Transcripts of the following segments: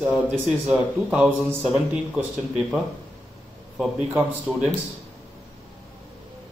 Uh, this is a 2017 question paper for BCom students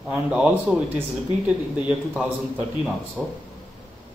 and also it is repeated in the year 2013 also.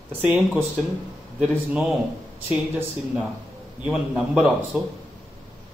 The same question, there is no changes in uh, even number also.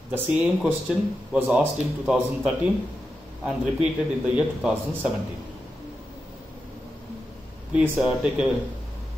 The same question was asked in 2013 and repeated in the year 2017. Please uh, take a,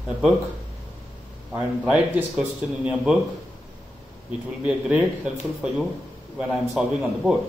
a book and write this question in your book it will be a great helpful for you when I am solving on the board.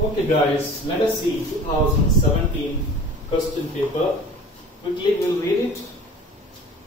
Okay guys, let us see 2017 question paper. Quickly we'll read it.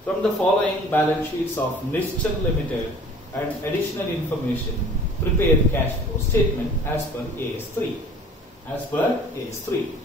From the following balance sheets of Nischal Limited and additional information, prepare cash flow statement as per AS3. As per AS3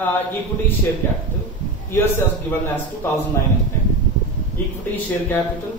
uh, equity share capital. Years as given as 2009-10. Equity share capital,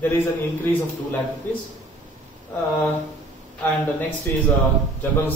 there is an increase of 2 lakh rupees. Uh, and the next is uh, general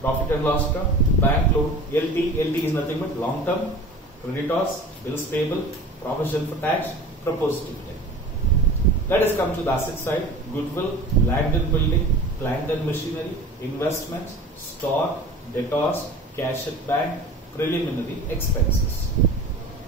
profit and loss account, bank loan, LT. LT is nothing but long term, creditors, bills payable, provision for tax, proposed dividend. Let us come to the asset side, goodwill, land and building, plant and machinery, investments, stock, debtors, cash at bank, preliminary expenses.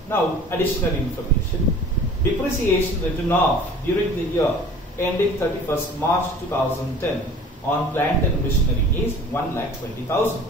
Now, additional information. Depreciation written off during the year ending 31st March 2010 on plant and machinery is 1,20,000.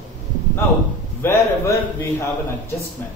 Now, wherever we have an adjustment,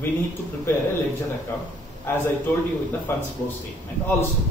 we need to prepare a ledger account as I told you in the funds flow statement also.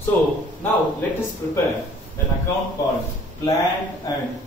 So, now let us prepare an account called plant and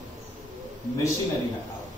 machinery account.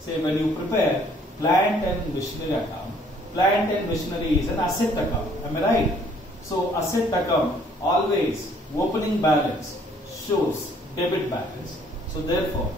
Say when you prepare plant and machinery account, plant and machinery is an asset account. Am I right? So asset account always opening balance shows debit balance. So therefore,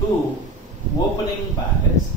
to opening balance,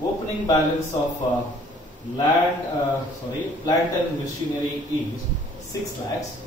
opening balance of uh, land, uh, sorry, plant and machinery is 6 lakhs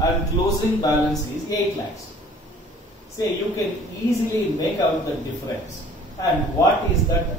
and closing balance is 8 lakhs say you can easily make out the difference and what is that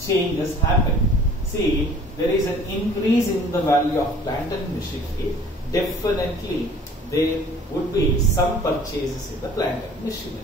change has happened. See, there is an increase in the value of plant and machinery. Definitely, there would be some purchases in the plant and machinery.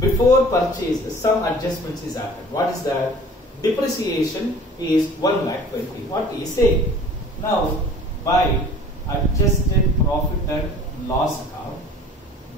Before purchase, some adjustments is happened. What is that? Depreciation is 1 lakh 20. What is saying? Now, by adjusted profit and loss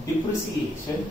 depreciation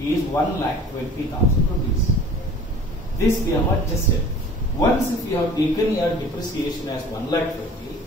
is 1 lakh 20,000 rupees. This we have adjusted. Once if you have taken your depreciation as 1 lakh 20,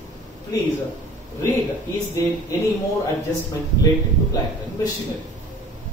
please uh, read is there any more adjustment related to plant and machinery.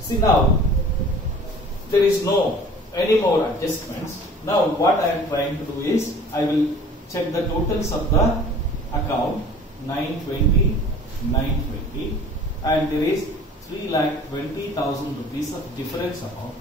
See now, there is no any more adjustments. Now what I am trying to do is, I will check the totals of the account 920, 920 and there is 3 lakh 20,000 rupees of difference amount.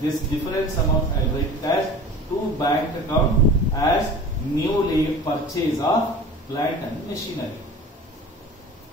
This difference amount I write as to bank account as newly purchase of plant and machinery.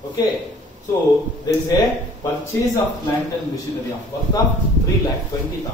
Okay. So there is a purchase of plant and machinery of worth of 3 lakh 20,000.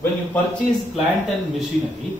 When you purchase plant and machinery,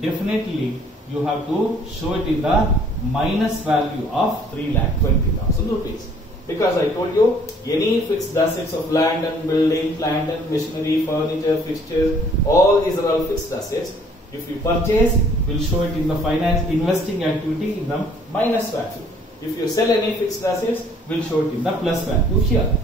definitely you have to show it in the minus value of 3 lakh 20,000 rupees. Because I told you, any fixed assets of land and building, plant and machinery, furniture, fixtures, all these are all fixed assets. If you purchase, we'll show it in the finance investing activity in the minus value. If you sell any fixed assets, we'll show it in the plus value here.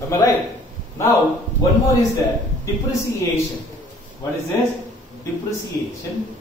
Am I right? Now, one more is that depreciation. What is this? Depreciation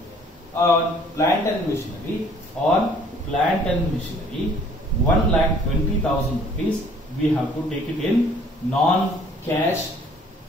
on plant and machinery on plant and machinery 1 lakh 20,000 rupees we have to take it in non-cash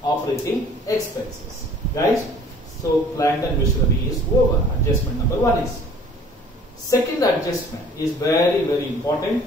operating expenses. Guys, so plant and machinery is over. Adjustment number one is. Second adjustment is very very important.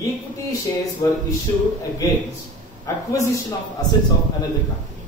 Equity shares were issued against acquisition of assets of another company.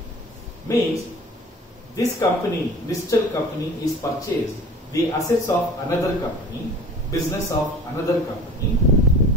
Means this company, Nischal company is purchased the assets of another company, business of another company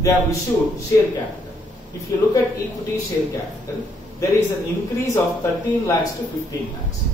they have issued share capital. If you look at equity share capital, there is an increase of 13 lakhs to 15 lakhs.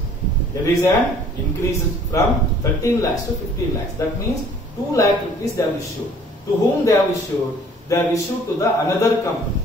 There is an increase from 13 lakhs to 15 lakhs. That means 2 lakh rupees they have issued. To whom they have issued? They have issued to the another company.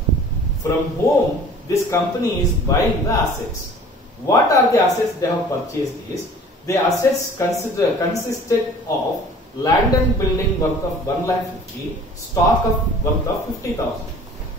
From whom this company is buying the assets. What are the assets they have purchased is the assets consider, consisted of land and building worth of 1 lakh 50, stock of worth of 50,000.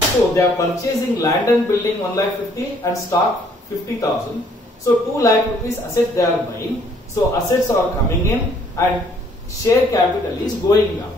So they are purchasing land and building 1 lakh 50 and stock 50,000. So 2 lakh rupees asset they are buying. So assets are coming in and share capital is going up.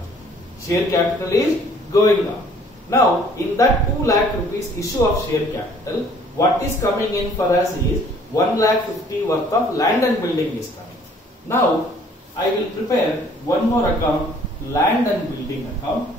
Share capital is going up. Now in that 2 lakh rupees issue of share capital, what is coming in for us is 1 lakh 50 worth of land and building is coming. Now I will prepare one more account, land and building account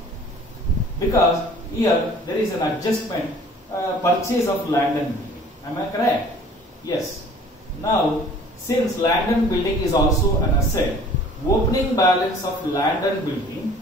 because here there is an adjustment uh, purchase of land and building. Am I correct? Yes. Now since land and building is also an asset, opening balance of land and building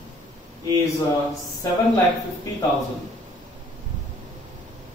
is uh, 7 lakh 50,000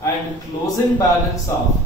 and closing balance of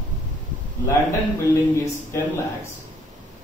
land and building is 10 lakhs.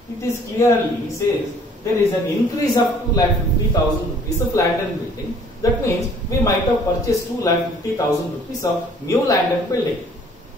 It is clearly says there is an increase of 2 lakh 50,000 rupees of land and building. That means we might have purchased 2 lakh 50,000 rupees of new land and building.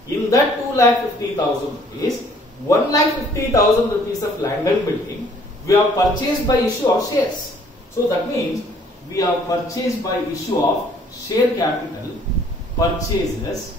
In that 2 lakh 50,000 rupees, 1 lakh 50,000 rupees of land and building we have purchased by issue of shares. So that means we have purchased by issue of share capital purchases.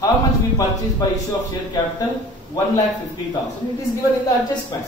How much we purchased by issue of share capital? 1 lakh 50,000. It is given in the adjustment.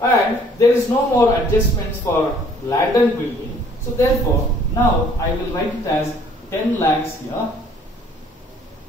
And there is no more adjustments for land and building. So therefore, now I will write it as 10 lakhs here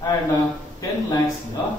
and uh, 10 lakhs here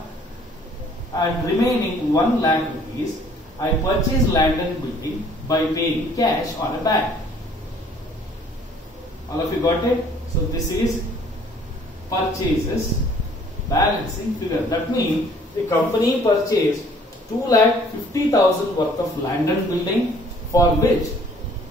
and remaining 1 lakh rupees I purchase land and building by paying cash on a bank. All of you got it? So this is purchases balancing figure. That means the company purchased 2 lakh 50,000 worth of land and building for which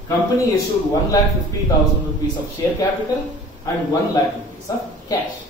company issued 1 lakh 50,000 rupees of share capital and 1 lakh rupees of cash.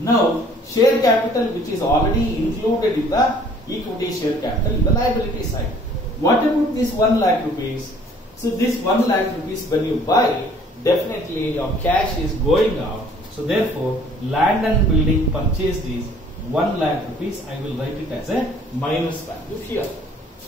Now share capital which is already included in the equity share capital in the liability side. What about this 1 lakh rupees? So this 1 lakh rupees when you buy, definitely your cash is going out. So therefore, land and building purchased is 1 lakh rupees. I will write it as a minus value here.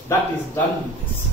That is done with this.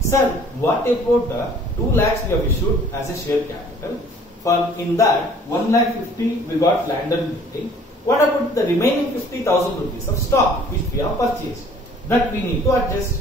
Sir, what about the 2 lakhs we have issued as a share capital? For in that 1 lakh 50 we got land and building. What about the remaining 50,000 rupees of stock which we have purchased? That we need to adjust.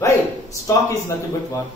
Right? Stock is nothing but what?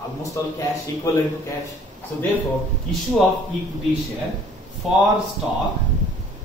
Almost all cash, equivalent to cash. So therefore, issue of equity share for stock,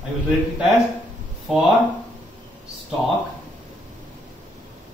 I will write it as for stock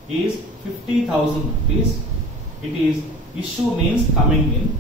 is 50,000 rupees. It is issue means coming in.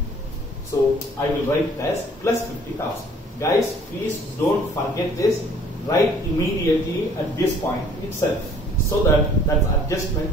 So I will write as plus 50,000. Guys, please don't forget this write immediately at this point itself so that that adjustment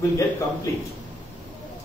will get complete.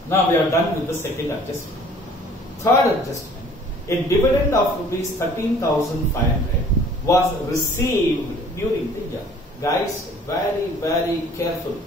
Now we are done with the second adjustment. Third adjustment, a dividend of rupees 13,500 was received during. Guys, very, very careful.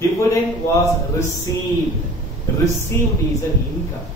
Dividend was received. Received is an income.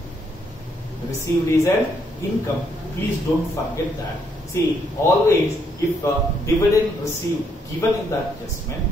Received is an income. Please don't forget that. See, always if dividend received given in the adjustment,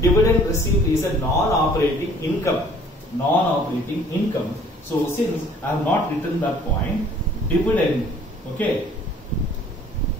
dividend received is a non-operating income. Non-operating income. So since I have not written that point, dividend, okay,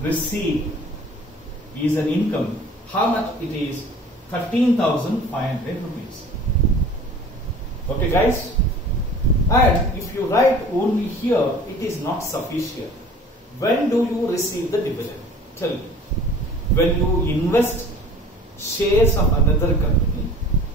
received is an income. How much it is? 13,500 rupees. Okay guys? And if you write only here, it is not sufficient. When do you receive the dividend? Tell me. When you invest shares of another company,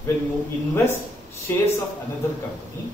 when you invest shares of another company,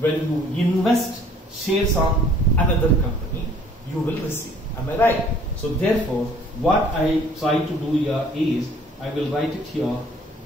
when you invest shares on another company, you will receive. Am I right? So therefore, what I try to do here is, I will write it here,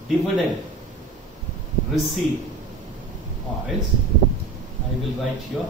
dividend received or else I will write here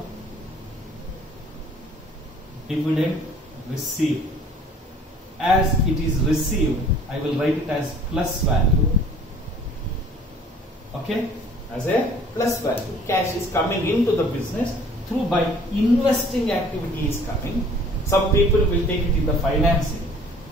dividend received as it is received, I will write it as plus value. Okay, as a plus value. Cash is coming into the business through by investing activity is coming. Some people will take it in the financing.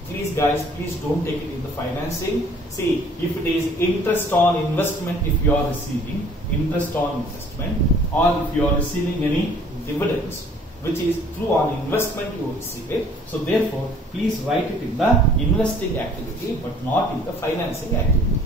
Please guys, please don't take it in the financing. See, if it is interest on investment, if you are receiving interest on investment, or if you are receiving any dividends, which is through on investment you will receive it. So therefore, please write it in the investing activity, but not in the financing activity.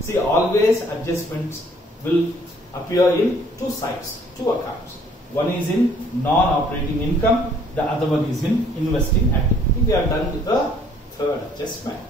See, always adjustments will appear in two sides, two accounts. One is in non-operating income, the other one is in investing activity. We are done with the third adjustment.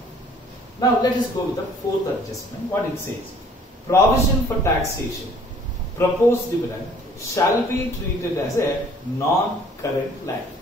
Now let us go with the fourth adjustment. What it says? Provision for taxation. Proposed dividend shall be treated as a non-current liability.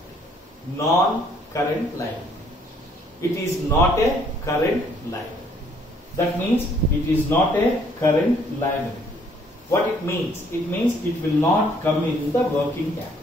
Non-current liability. It is not a current liability. That means it is not a current liability. What it means? It means it will not come in the working capital.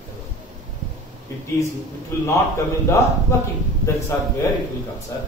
It is. It will not come in the working. That's where it will come, sir.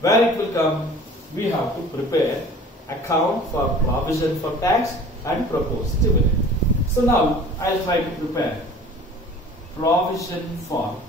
Where it will come? We have to prepare account for provision for tax and proposed dividend. So now I'll try to prepare provision for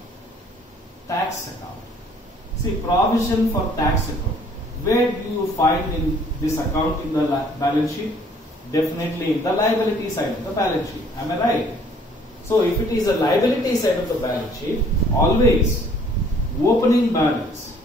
tax account. See provision for tax account. Where do you find in this account in the balance sheet? Definitely in the liability side of the balance sheet. Am I right? So if it is a liability side of the balance sheet, always opening balance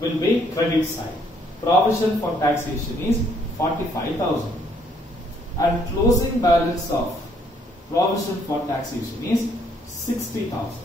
will be credit side. Provision for taxation is 45,000 and closing balance of provision for taxation is 60,000.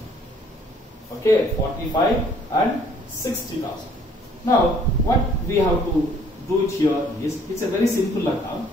Okay, 45 and 60,000. Now, what we have to do it here is, it's a very simple account.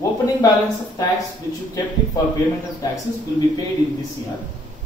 Opening balance of tax which you kept it for payment of taxes will be paid in this year.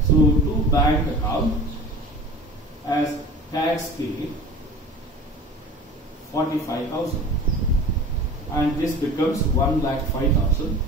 So, to bank account as tax paid 45,000 and this becomes 1 lakh 5000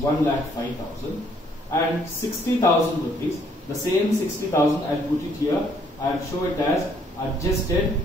1 lakh 5000 and 60000 rupees. The same 60000 I'll put it here. I'll show it as adjusted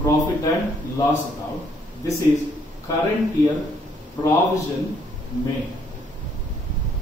profit and loss account. This is current year provision made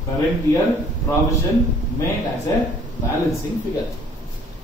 current year provision made as a balancing figure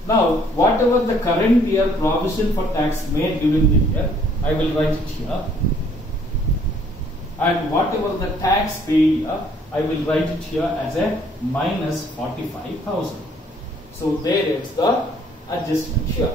now whatever the current year provision for tax made during the year I will write it here. And whatever the tax paid here, I will write it here as a minus 45,000. So there is the adjustment here.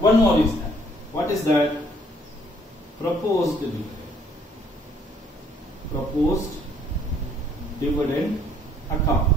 One more is that. What is that? Proposed dividend. Proposed dividend account.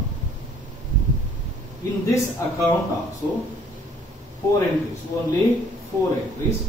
In this account also, four entries, only four entries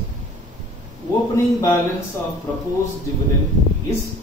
opening balance of proposed dividend is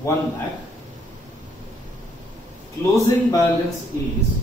1 lakh. Closing balance is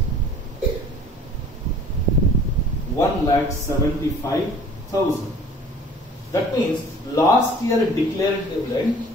1 lakh 75,000. That means last year declared dividend,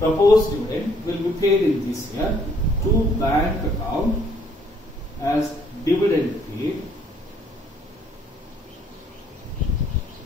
proposed dividend will be paid in this year to bank account as dividend paid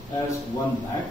as 1 lakh.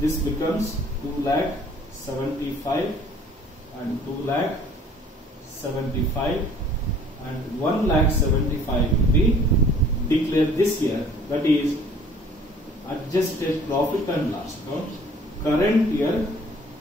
This becomes 2 lakh 75 and 2 lakh 75 and 1 lakh 75 will be declared this year that is adjusted profit and loss account current year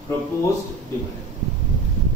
proposed dividend.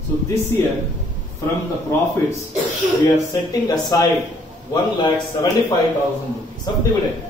So this year from the profits we are setting aside 1 lakh 75,000 rupees of dividend.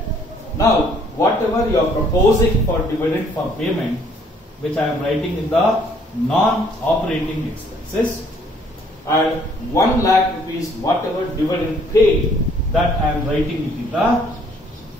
Now, whatever you are proposing for dividend for payment, which I am writing in the non-operating expenses, and 1 lakh rupees whatever dividend paid, that I am writing it in the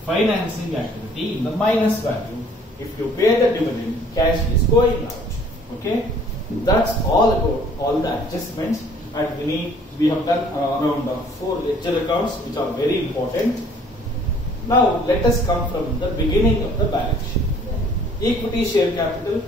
financing activity in the minus value. If you pay the dividend, cash is going out. Okay, that's all about all the adjustments, and we need we have done around four ledger accounts, which are very important. Now let us come from the beginning of the balance sheet. Equity share capital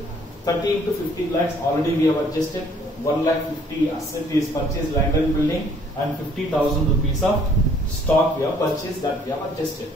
13 to 15 lakhs already we have adjusted. 1 lakh 50 asset is purchased land and building and 50,000 rupees of stock we have purchased that we have adjusted.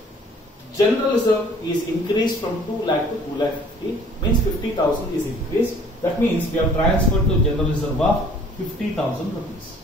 General reserve is increased from 2 lakh to 2 lakh 50 means 50,000 is increased. That means we have transferred to general reserve of 50,000 rupees.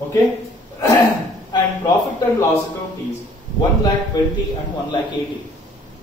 Okay? and profit and loss account is 1 lakh 20 and 1 lakh 80.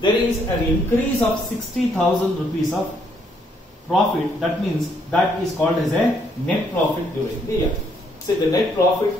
There is an increase of 60,000 rupees of profit. That means that is called as a net profit during the year. Say the net profit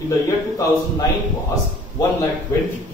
in the year 2009 was 1 lakh 20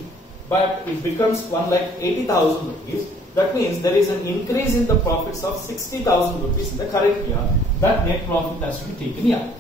but it becomes 1 lakh 80,000 rupees. That means there is an increase in the profits of 60,000 rupees in the current year. That net profit has to be taken here.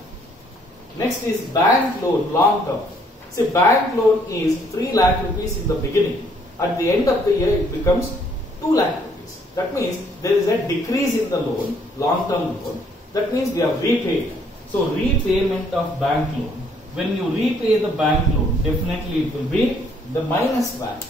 Next is bank loan long term. See bank loan is 3 lakh rupees in the beginning. At the end of the year it becomes 2 lakh rupees. That means there is a decrease in the loan, long term loan. That means we have repaid. So repayment of bank loan. When you repay the bank loan, definitely it will be the minus value.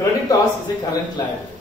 Creditors is a current liability.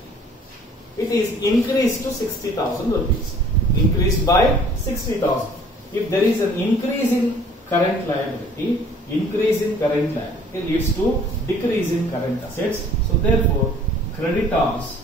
It is increased to 60,000 rupees. Increased by 60,000. If there is an increase in current liability, increase in current liability leads to decrease in current assets. So therefore, creditors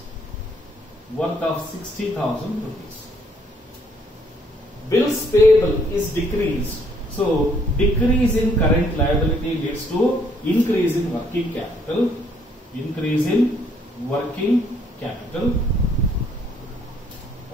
worth of 60,000 rupees. Bills payable is decreased. So decrease in current liability leads to increase in working capital. Increase in working capital.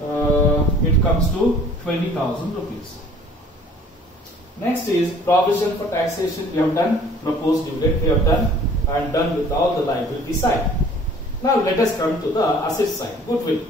Uh, it comes to 20,000 rupees. Next is provision for taxation. We have done proposed date. We have done and done with all the liability side. Now let us come to the asset side. Goodwill.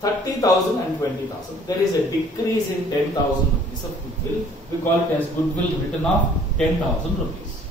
30,000 and 20,000. There is a decrease in 10,000 rupees of goodwill. We call it as goodwill written off 10,000 rupees.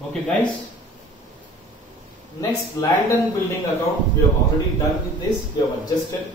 Okay guys. Next land and building account. We have already done with this. We have adjusted.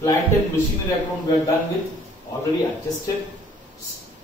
Plant and machinery account we are done with. Already adjusted.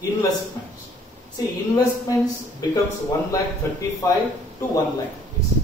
Investments. See investments becomes 1 lakh 35 to 1 lakh rupees.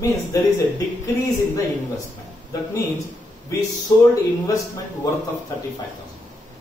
Means there is a decrease in the investment. That means we sold investment worth of 35,000.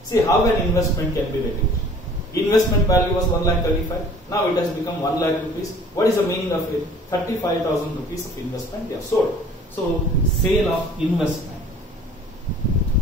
See how an investment can be reduced. Investment value was 1 lakh 35. Now it has become 1 lakh rupees. What is the meaning of it? 35,000 rupees of investment they have sold. So sale of investment.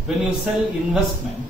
When you sell investment,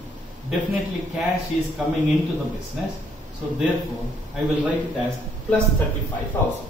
definitely cash is coming into the business. So therefore, I will write it as plus 35,000.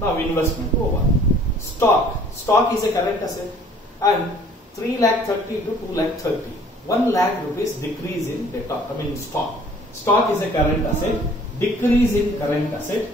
Now investment oh, over. Stock. Stock is a current asset and 3 lakh 30 to 2 lakh 30. 1 lakh rupees decrease in data, I mean stock. Stock is a current asset. Decrease in current asset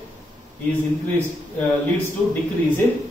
is increased uh, leads to decrease in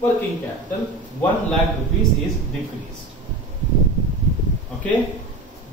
working capital. 1 lakh rupees is decreased. Okay.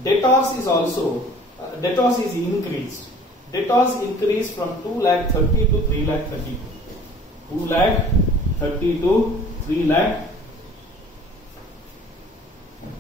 Debtors is also uh, debtors is increased. Debtors increased from 2 lakh 30 to 3 lakh 32. 2 lakh 30 to 3 lakh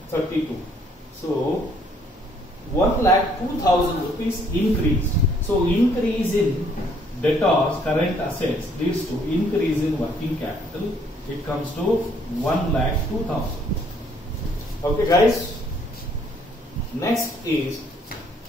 32. So 1 lakh 2000 rupees increased. So increase in debtors current assets leads to increase in working capital. It comes to 1 lakh 2000. Okay guys. Next is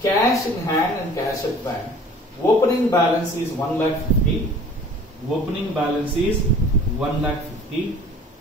cash in hand and cash at bank. Opening balance is 1 lakh 50. Opening balance is 1 lakh 50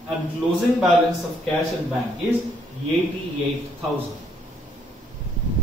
and closing balance of cash and bank is 88,000.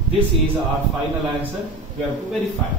This is our final answer. We have to verify.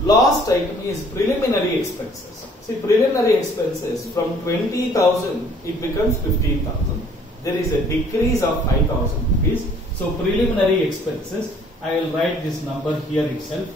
Last item is preliminary expenses. See, preliminary expenses from 20,000 it becomes 15,000. There is a decrease of 5,000 rupees. So, preliminary expenses, I will write this number here itself.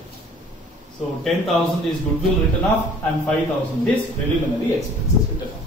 So, 10,000 is goodwill written off and 5,000 is preliminary expenses written off.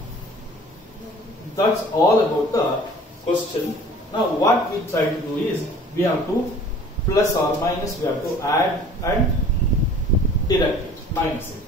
That's all about the question. Now what we try to do is we have to plus or minus, we have to add and deduct it, minus it.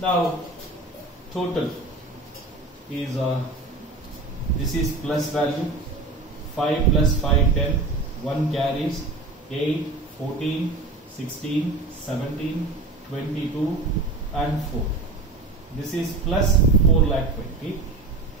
Now total is uh, this is plus value. 5 plus 5 10 1 carries 8 14 16 17 22 and 4 this is plus 4 lakh 20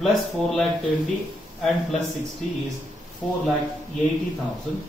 plus 4 lakh 20 and plus 60 is 4 lakh 80,000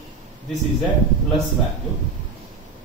this is a plus value.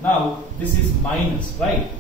Now this is minus, right?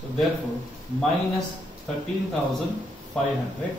So therefore minus 13,500.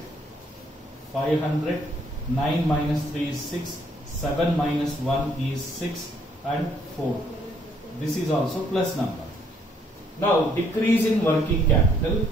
500, 9 minus 3 is 6, 7 minus 1 is 6 and 4. This is also plus number. Now decrease in working capital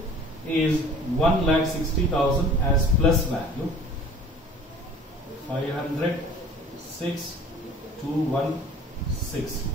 is 1 lakh 60,000 as plus value. 500, 6, 2, 1, 6.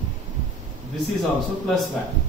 This is also plus value.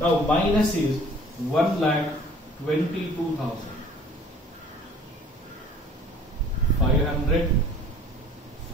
Now minus is 1 lakh 22,000. 500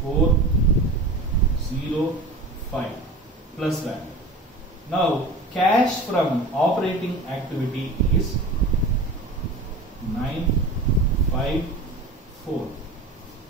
4 0 5 plus value. Now cash from operating activity is 9 5 4.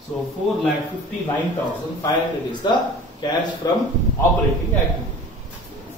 So 4 lakh 59,500 is the cash from operating activity.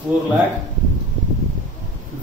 4 lakh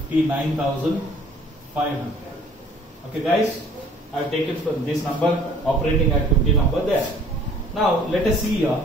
59,500. Okay guys, I have taken from this number operating activity number there. Now let us see here.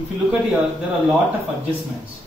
If you look at here, there are a lot of adjustments.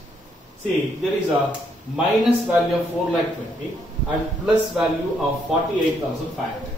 See, there is a minus value of 4 lakh 20 and plus value of 48,500.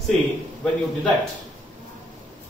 See, when you deduct,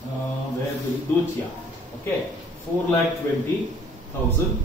uh, where will do here? Okay, 4 lakh 20,000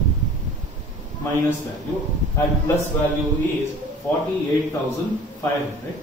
minus value and plus value is 48,500.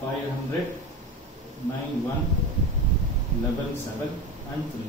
500, 9, 1, 11, 7 and 3.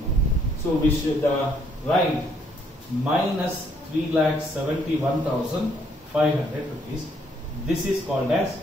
So we should uh, write minus 3 lakh 71,500 rupees. This is called as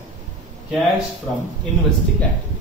cash from investing activity.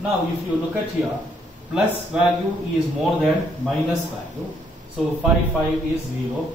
Now if you look at here, plus value is more than minus value. So 5, 5 is 0,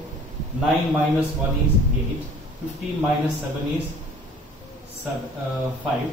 9 minus 1 is 8, 15 minus 7 is seven, uh, 5,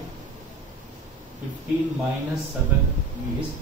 15 minus 7 is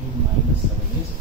15 minus 7 is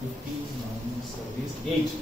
15 minus 7 is 8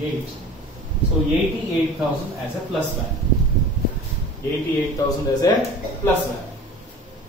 8 so 88,000 as a plus value. 88,000 as a plus value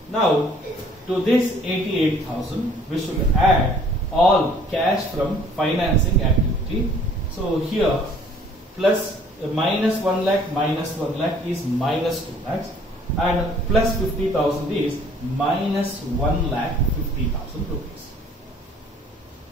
now to this 88,000 we should add all cash from financing activity so here plus uh, minus 1 lakh minus 1 lakh is minus 2 lakhs and plus 50,000 is minus 1 lakh 50,000 rupees.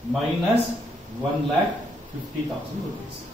Minus 1 lakh 50,000 rupees.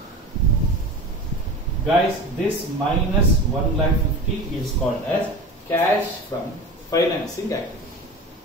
Guys, this minus 1 lakh 50 is called as cash from financing activity.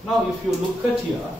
Now, if you look at here,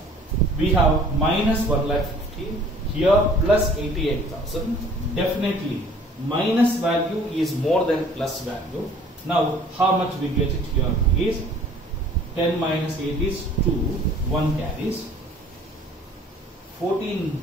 we have minus 1 lakh 50, here plus 88,000. Definitely, minus value is more than plus value. Now, how much we get it here is 10 minus 8 is 2, 1 carries. 14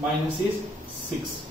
minus is 6.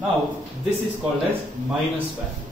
Now, this is called as minus value.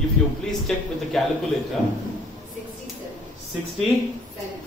If you please check with the calculator, 67. 60, Seven.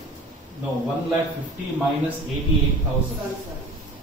no, 1 lakh 50 minus 88,000. Sorry, sorry.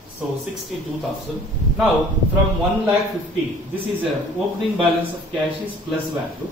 So 62,000. Now from 1 lakh 50, this is a opening balance of cash is plus value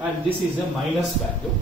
and this is a minus value.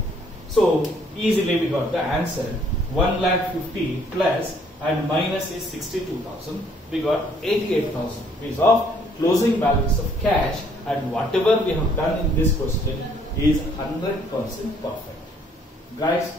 So easily we got the answer 1 lakh 50 plus and minus is 62,000. We got 88,000 rupees of closing balance of cash and whatever we have done in this question is 100% perfect. Guys,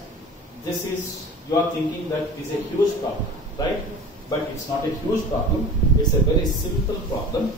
this is you are thinking that is a huge problem, right? But it's not a huge problem. It's a very simple problem.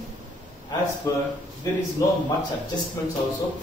As per there is no much adjustments also,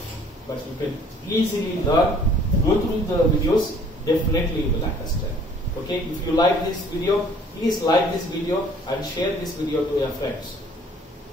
but you can easily learn. Go through the videos. Definitely you will understand. Okay. If you like this video, please like this video and share this video to your friends.